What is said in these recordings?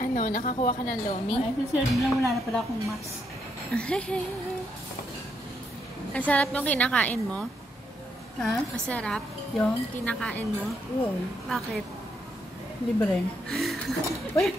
ano, nakakuha ka ng lomi? Ay, kasi lang wala na pala akong mask. Ang sarap yung kinakain mo. Ha? Masarap. Yung? Kinakain mo. Oo. Bakit? Libre. Uy!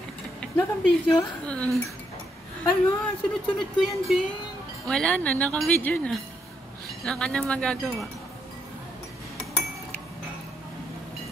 Naka-video? Mm. Ano? Sunod-sunod ko yan, din. Wala na, naka-video na. Wala ka na magagawa.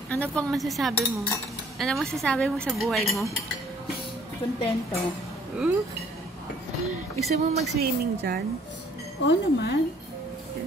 Ano pang masasabi mo? Ano masasabi mo sa buhay mo? Kontento. Uh, gusto mo mag-swimming dyan? Oo naman.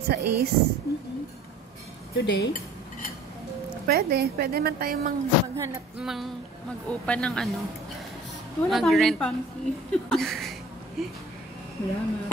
Sa Ace? Mhm. Today? Pwede. Pwede man tayo mag maghanap, mang, mag-upa ng ano. Wala Mag-rent. Wala nga.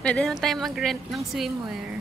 Pwede naman tayo mag-rent ng swimwear.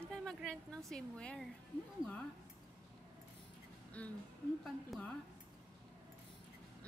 Pwede tayo mag-rent ng swimwear. Oo nga. Mm. Ano panty nga?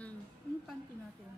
Mm. Ano panty natin?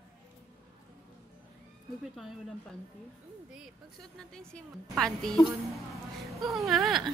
Bakit tayo walang panty? Hindi. Pagsuot natin yung swimwear. Panty yun. Oo nga.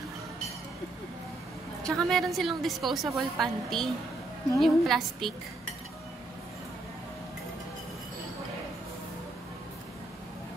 Tsaka meron silang disposable panty. Hmm? Yung plastic.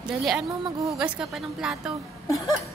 Dalian mo, maghuhugas ka pa ng plato.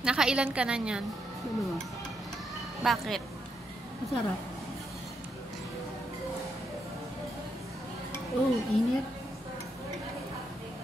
Nakailan ka na niyan? Dalawa. Bakit? Masarap. Oh, init.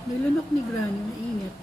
May lunok ni Granny, mainit.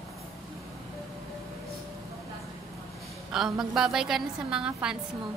Oh, magbabay ka na sa mga fans mo.